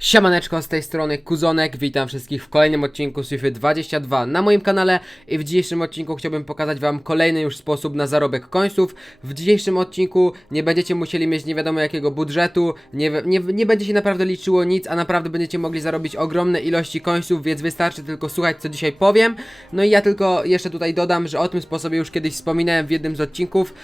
Siemaneczko, z tej strony Kuzonek, witam wszystkich w kolejnym odcinku FIFA 22 na moim kanale i w dzisiejszym odcinku chciałbym pokazać wam kolejny już sposób na zarobek końców. W dzisiejszym odcinku nie będziecie musieli mieć nie wiadomo jakiego budżetu, nie, nie, nie będzie się naprawdę liczyło nic, a naprawdę będziecie mogli zarobić ogromne ilości końców, więc wystarczy tylko słuchać co dzisiaj powiem. No i ja tylko jeszcze tutaj dodam, że o tym sposobie już kiedyś wspominałem w jednym z odcinków,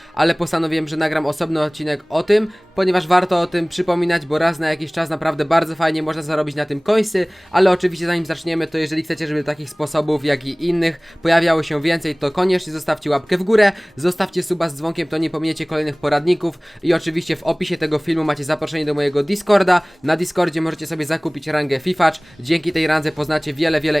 ale postanowiłem, że nagram osobny odcinek o tym, ponieważ warto o tym przypominać, bo raz na jakiś czas naprawdę bardzo fajnie można zarobić na tym końsy, ale oczywiście zanim zaczniemy, to jeżeli chcecie, żeby takich sposobów, jak i innych pojawiało się więcej, to koniecznie zostawcie łapkę w górę, zostawcie suba z dzwonkiem, to nie pominiecie kolejnych poradników i oczywiście w opisie tego filmu macie zaproszenie do mojego Discorda. Na Discordzie możecie sobie zakupić rangę FIFAcz. Dzięki tej randze poznacie wiele, wiele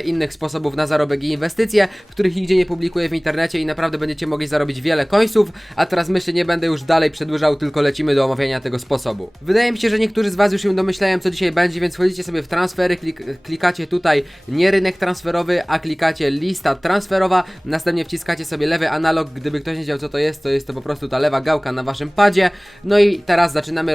innych sposobów na zarobek i inwestycje, których nigdzie nie publikuję w internecie i naprawdę będziecie mogli zarobić wiele końców. A teraz myślę, nie będę już dalej przedłużał, tylko lecimy do omawiania tego sposobu. Wydaje mi się, że niektórzy z Was już się domyślają, co dzisiaj będzie, więc wchodzicie sobie w transfery, klik, klikacie tutaj nie rynek transferowy, a klikacie lista transferowa, następnie wciskacie sobie lewy analog, gdyby ktoś nie wiedział co to jest, to jest to po prostu ta lewa gałka na Waszym padzie. No i teraz zaczynamy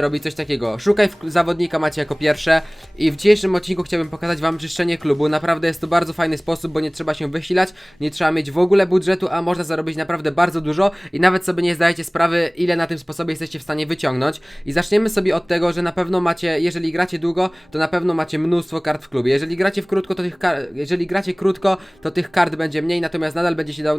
robić coś takiego. Szukaj zawodnika macie jako pierwsze i w dzisiejszym odcinku chciałbym pokazać Wam czyszczenie klubu. Naprawdę jest to bardzo fajny sposób, bo nie trzeba się wysilać, nie trzeba mieć w ogóle budżetu, a można zarobić naprawdę bardzo dużo i nawet sobie nie zdajecie sprawy, ile na tym sposobie jesteście w stanie wyciągnąć. I zaczniemy sobie od tego, że na pewno macie, jeżeli gracie długo, to na pewno macie mnóstwo kart w klubie. Jeżeli gracie w krótko, to tych jeżeli gracie krótko, to tych kart będzie mniej, natomiast nadal będzie się dało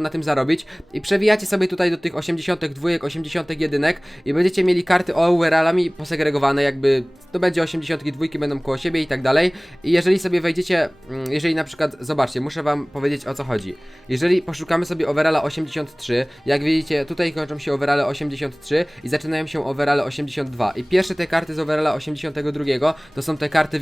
na tym zarobić. I przewijacie sobie tutaj do tych 82, 81 i będziecie mieli karty overallami posegregowane, jakby to będzie 82 będą koło siebie i tak dalej. I jeżeli sobie wejdziecie, mm, jeżeli na przykład, zobaczcie, muszę wam powiedzieć o co chodzi. Jeżeli poszukamy sobie overalla 83, jak widzicie, tutaj kończą się overale 83 i zaczynają się overale 82. I pierwsze te karty z overalla 82 to są te karty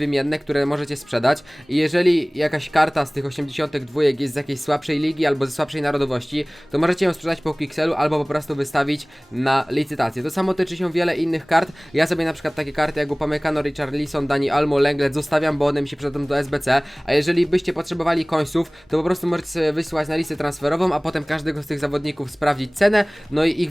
wymienne, które możecie sprzedać. I jeżeli jakaś karta z tych 82 jest z jakiejś słabszej ligi albo ze słabszej narodowości, to możecie ją sprzedać po Pixelu albo po prostu wystawić na licytację. To samo tyczy się wiele innych kart. Ja sobie na przykład takie karty jak Upamecano, Richarlison, Dani Almo, Lenglet zostawiam, bo one mi się przydadzą do SBC. A jeżeli byście potrzebowali końców, to po prostu możecie sobie wysłać na listę transferową, a potem każdego z tych zawodników sprawdzić cenę, no i ich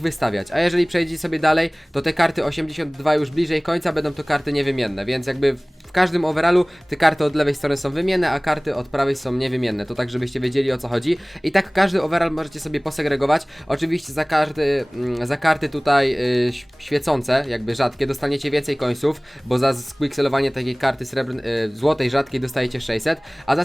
wystawiać. A jeżeli przejdziecie sobie dalej, to te karty 82 już bliżej końca będą to karty niewymienne, więc jakby w każdym overallu te karty od lewej strony są wymienne, a karty od prawej są niewymienne. To tak, żebyście wiedzieli o co chodzi. I tak każdy overall możecie sobie posegregować. Oczywiście za karty, mm, za karty tutaj y, ś- świecące, jakby rzadkie, dostaniecie więcej końców, bo za squixelowanie takiej karty srebrn, y, złotej rzadkiej dostajecie 600, a za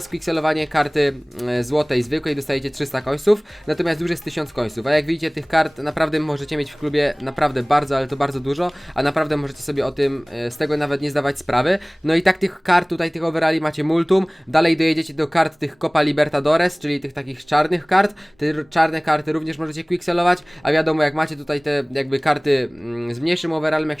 squixelowanie karty y, złotej zwykłej dostajecie 300 końców, natomiast już jest 1000 końców. A jak widzicie, tych kart naprawdę możecie mieć w klubie naprawdę bardzo, ale to bardzo dużo, a naprawdę możecie sobie o tym y, z tego nawet nie zdawać sprawy. No i tak tych kart tutaj, tych overalli macie multum. Dalej dojedziecie do kart tych Copa Libertadores, czyli tych takich czarnych kart. Te czarne karty również możecie quickselować, a wiadomo, jak macie tutaj te jakby karty mm, z mniejszym overallem, jak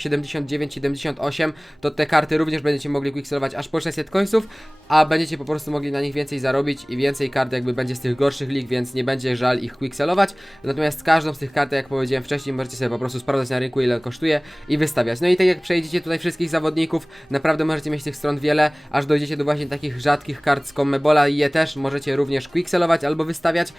79, 78, to te karty również będziecie mogli quickselować aż po 600 końców, a będziecie po prostu mogli na nich więcej zarobić i więcej kart jakby będzie z tych gorszych lig, więc nie będzie żal ich quickselować. Natomiast każdą z tych kart, jak powiedziałem wcześniej, możecie sobie po prostu sprawdzać na rynku ile kosztuje i wystawiać. No i tak jak przejdziecie tutaj wszystkich zawodników, naprawdę możecie mieć tych stron wiele, aż dojdziecie do właśnie takich rzadkich kart z Commebola i je też możecie również quickselować albo wystawiać.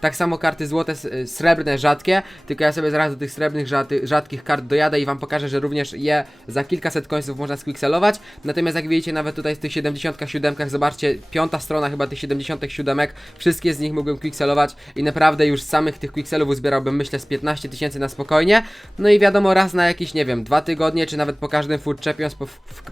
Tak samo karty złote, y, srebrne, rzadkie, tylko ja sobie zaraz do tych srebrnych, rzadkich kart dojadę i wam pokażę, że również je za kilkaset końców można squickselować. Natomiast jak widzicie nawet tutaj z tych 77 zobaczcie, piąta strona chyba tych 77 wszystkie z nich mógłbym quickselować i naprawdę już samych tych quickselów uzbierałbym myślę z 15 tysięcy na spokojnie. No i wiadomo raz na jakieś, nie wiem, dwa tygodnie, czy nawet po każdym Food Champions, po,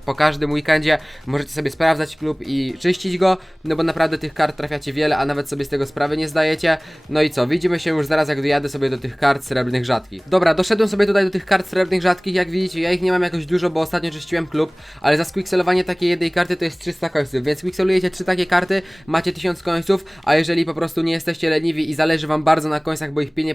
po każdym weekendzie możecie sobie sprawdzać klub i czyścić go, no bo naprawdę tych kart trafiacie wiele, a nawet sobie z tego sprawy nie zdajecie. No i co, widzimy się już zaraz jak dojadę sobie do tych kart srebrnych rzadkich. Dobra, doszedłem sobie tutaj do tych kart srebrnych rzadkich, jak widzicie, ja ich nie mam jakoś dużo, bo ostatnio czyściłem klub, ale za squixelowanie takiej jednej karty to jest 300 końców, więc squixelujecie trzy takie karty, macie 1000 końców, a jeżeli po prostu nie jesteście leniwi i zależy wam bardzo na końcach, bo ich pilnie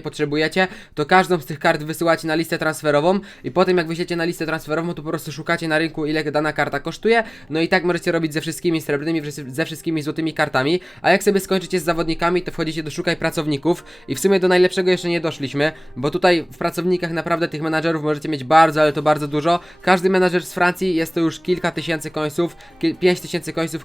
potrzebujecie, to każdą z tych kart wysyłacie na listę transferową i potem jak wyślecie na listę transferową, to po prostu szukacie na rynku ile dana karta kosztuje, no i tak możecie robić ze wszystkimi srebrnymi, ze wszystkimi złotymi kartami, a jak sobie skończycie z zawodnikami, to wchodzicie do szukaj pracowników i w sumie do najlepszego jeszcze nie doszliśmy, bo tutaj w pracownikach naprawdę tych menadżerów możecie mieć bardzo, ale to bardzo dużo. Każdy menadżer z Francji jest to już kilka tysięcy końców, ki- pięć tysięcy końców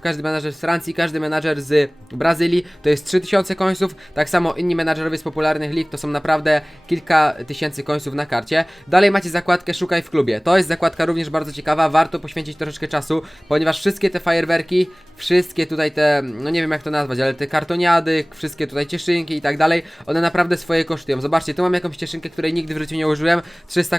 każdy menadżer z Francji, każdy menadżer z Brazylii to jest 3000 końców, tak samo inni menadżerowie z popularnych lig to są naprawdę kilka tysięcy końców na karcie. Dalej macie zakładkę szukaj w klubie, to jest zakładka również bardzo ciekawa, warto poświęcić troszeczkę czasu, ponieważ wszystkie te fajerwerki, wszystkie tutaj te, no nie wiem jak to nazwać, ale te kartoniady, wszystkie tutaj cieszynki i tak dalej, one naprawdę swoje kosztują. Zobaczcie, tu mam jakąś cieszynkę, której nigdy w życiu nie użyłem, 300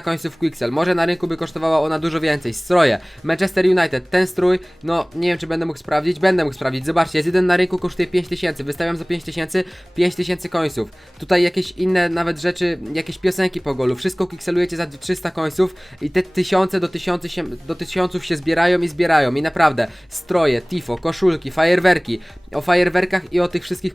końców Quixel. Może na rynku by kosztowała ona dużo więcej. Stroje, Manchester United, ten strój, no nie wiem czy będę mógł sprawdzić, będę mógł sprawdzić. Zobaczcie, jest jeden na rynku, kosztuje 5000, wystawiam za 5000, 5000 końców. Tutaj jakieś inne nawet rzeczy, jakieś piosenki po golu, wszystko Quixelujecie za 300 końców i te tysiące do tysiące się, do tysiąców się zbierają i zbierają naprawdę, stroje, tifo, koszulki, fajerwerki, o fajerwerkach i o tych wszystkich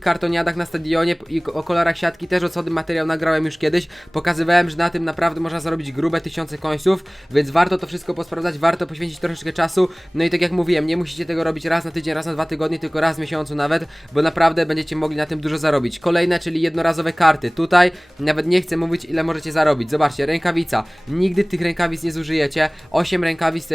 kartoniadach na stadionie i o kolorach siatki też osobny materiał nagrałem już kiedyś, pokazywałem, że na tym naprawdę można zarobić grube tysiące końców, więc warto to wszystko posprawdzać, warto poświęcić troszeczkę czasu, no i tak jak mówiłem, nie musicie tego robić raz na tydzień, raz na dwa tygodnie, tylko raz w miesiącu nawet, bo naprawdę będziecie mogli na tym dużo zarobić. Kolejne, czyli jednorazowe karty, tutaj nawet nie chcę mówić ile możecie zarobić, zobaczcie, rękawica, nigdy tych rękawic nie zużyjecie, 8 rękawic to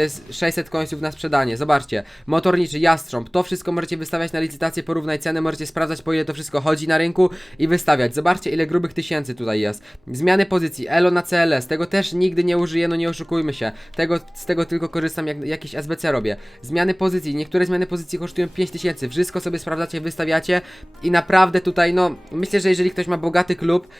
jest 600 końców na sprzedanie, zobaczcie, motorniczy, jastrząb, to wszystko możecie wystawiać na licytację, porównać ceny, możecie sprawdzać po ile to wszystko chodzi na rynku i wystawiać, zobaczcie ile grubych tysięcy tutaj jest, zmiany pozycji, ELO na CLS, tego też nigdy nie użyję, no nie oszukujmy się, tego, z tego tylko korzystam jak jakieś SBC robię, zmiany pozycji, niektóre zmiany pozycji kosztują 5000, wszystko sobie sprawdzacie, wystawiacie i naprawdę tutaj, no, myślę, że jeżeli ktoś ma bogaty klub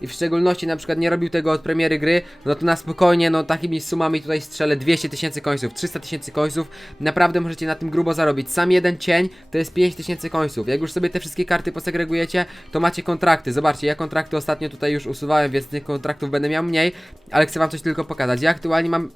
i w szczególności na przykład nie robił tego od premiery gry, no to na spokojnie, no takimi sumami tutaj strzelę 200 tysięcy końców, 300 tysięcy końców, naprawdę możecie na tym grubo zarobić. Sam jeden cień to jest 5 tysięcy końców. Jak już sobie te wszystkie karty posegregujecie, to macie kontrakty. Zobaczcie, ja kontrakty ostatnio tutaj już usuwałem, więc tych kontraktów będę miał mniej, ale chcę wam coś tylko pokazać. Ja aktualnie mam y,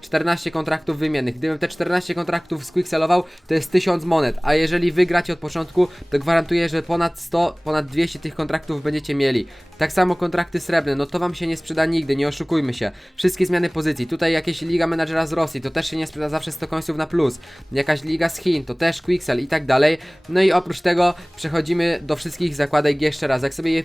14 kontraktów wymiennych. Gdybym te 14 kontraktów squixelował, to jest 1000 monet, a jeżeli wygracie od początku, to gwarantuję, że ponad 100, ponad 200 tych kontraktów będziecie mieli. Tak samo kontrakty srebrne, no to wam się nie sprzeda nigdy, nie oszukujmy się. Wszystkie zmiany pozycji, tutaj jakieś liga menadżera z Rosji, to też się nie sprzeda zawsze 100 końców na plus. Jakaś liga z Chin, to też Quixel i tak dalej. No i oprócz tego przechodzimy do wszystkich zakładek jeszcze raz. Jak sobie je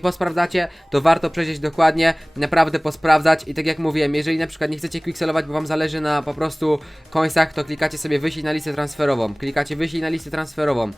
posprawdzacie, to warto przejrzeć dokładnie, naprawdę posprawdzać i tak jak mówiłem, jeżeli na przykład nie chcecie Quixelować, bo wam zależy na po prostu końcach, to klikacie sobie wyślij na listę transferową. Klikacie wyślij na listę transferową.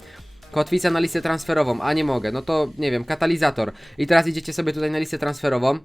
Kotwica na listę transferową, a nie mogę, no to nie wiem, katalizator. I teraz idziecie sobie tutaj na listę transferową.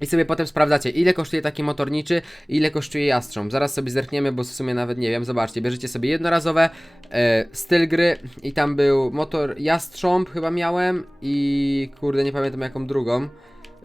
I sobie potem sprawdzacie, ile kosztuje taki motorniczy, ile kosztuje jastrząb. Zaraz sobie zerkniemy, bo w sumie nawet nie wiem. Zobaczcie, bierzecie sobie jednorazowe, e, styl gry i tam był motor jastrząb chyba miałem i kurde nie pamiętam jaką drugą.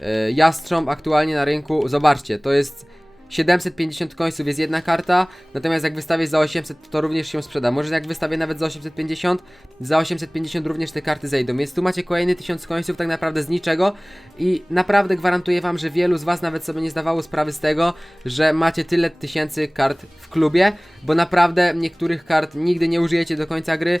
E, jastrząb aktualnie na rynku, zobaczcie, to jest 750 końców jest jedna karta, natomiast jak wystawię za 800 to również się sprzeda. Może jak wystawię nawet za 850, za 850 również te karty zejdą. Więc tu macie kolejny 1000 końców tak naprawdę z niczego i naprawdę gwarantuję wam, że wielu z was nawet sobie nie zdawało sprawy z tego, że macie tyle tysięcy kart w klubie, bo naprawdę niektórych kart nigdy nie użyjecie do końca gry,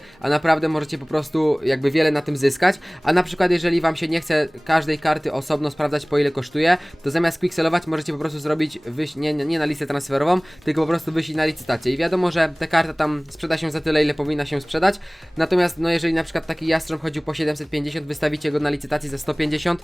a naprawdę możecie po prostu jakby wiele na tym zyskać. A na przykład jeżeli wam się nie chce każdej karty osobno sprawdzać po ile kosztuje, to zamiast quickselować możecie po prostu zrobić wyś nie, nie, na listę transferową, tylko po prostu wyjść na licytację. I wiadomo, że ta karta tam sprzeda się za tyle, ile powinna się sprzedać. Natomiast, no jeżeli na przykład taki jastrząb chodził po 750, wystawicie go na licytacji za 150,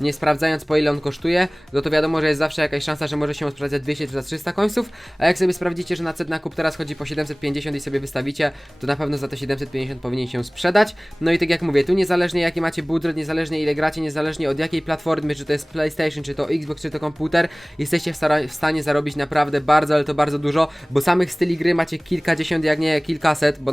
nie sprawdzając po ile on kosztuje, no to wiadomo, że jest zawsze jakaś szansa, że może się sprzedać za 200 czy za 300 końców, a jak sobie sprawdzicie, że na cen nakup teraz chodzi po 750 i sobie wystawicie, to na pewno za te 750 powinien się sprzedać. No i tak jak mówię, tu niezależnie jaki macie budżet, niezależnie ile gracie, niezależnie od jakiej platformy, czy to jest PlayStation, czy to Xbox, czy to komputer, jesteście w, w stanie zarobić naprawdę bardzo, ale to bardzo dużo, bo samych styli gry macie kilkadziesiąt, jak nie kilkaset, bo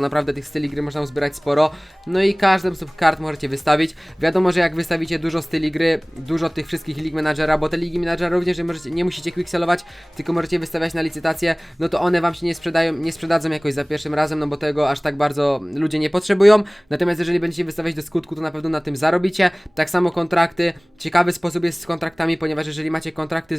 naprawdę tych styli gry można uzbierać sporo. No i każdą z tych kart możecie wystawić. Wiadomo, że jak wystawicie dużo styli gry, dużo tych wszystkich lig menadżera, bo te ligi menadżera również nie, możecie, nie musicie quickselować, tylko możecie wystawiać na licytację, no to one wam się nie sprzedają, nie sprzedadzą jakoś za pierwszym razem, no bo tego aż tak bardzo ludzie nie potrzebują. Natomiast jeżeli będziecie wystawiać do skutku, to na pewno na tym zarobicie. Tak samo kontrakty. Ciekawy sposób jest z kontraktami, ponieważ jeżeli macie kontrakty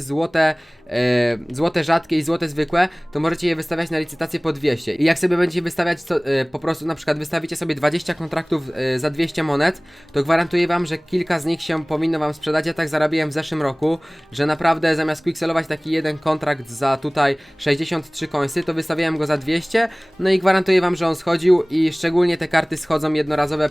złote, e, złote rzadkie i złote zwykłe, to możecie je wystawiać na licytację po 200. I jak sobie będziecie wystawiać co, e, po prostu na przykład wystawicie sobie 20 kontraktów e, za 200 monet, to gwarantuję wam, że kilka z nich się powinno wam sprzedać. Ja tak zarabiałem w zeszłym roku, że naprawdę zamiast quickselować taki jeden kontrakt za tutaj 63 końsy, to wystawiałem go za 200. No i gwarantuję wam, że on schodził i szczególnie te karty schodzą jednorazowe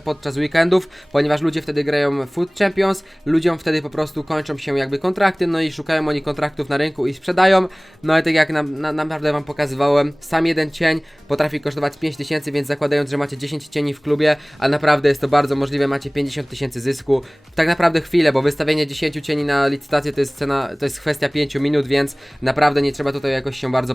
podczas weekendów, ponieważ ludzie wtedy grają Food Champions, ludziom wtedy po prostu kończą się jakby kontrakty, no i szukają oni kontraktów na rynku i sprzedają. No i tak jak na, na, naprawdę wam pokazywałem, sam jeden cień potrafi kosztować 5000, więc zakładając, że macie 10 cieni w klubie, a naprawdę jest to bardzo możliwe, macie 50 tysięcy zysku. Tak naprawdę chwilę, bo wystawienie 10 cieni na licytację to jest cena, to jest kwestia 5 minut, więc naprawdę nie trzeba tutaj jakoś się bardzo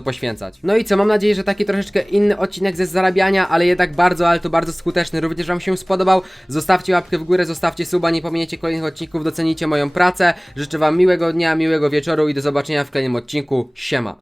poświęcać. No i co, mam nadzieję, że taki troszeczkę inny odcinek ze zarabiania, ale jednak bardzo, ale to bardzo skuteczny. Również Wam się spodobał. Zostawcie łapkę w górę, zostawcie suba, nie pominiecie kolejnych odcinków, docenicie moją pracę. Życzę Wam miłego dnia, miłego wieczoru i do zobaczenia w kolejnym odcinku. Siema.